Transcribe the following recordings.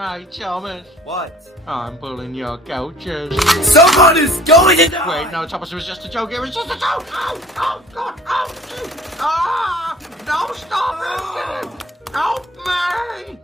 Hi, Thomas. What? I'm pulling your couches. Someone is going to die! Wait, no, Thomas, it was just a joke. It was just a joke. Oh, oh, God. Oh. Ah! No, stop it. Help me.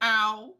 Ow.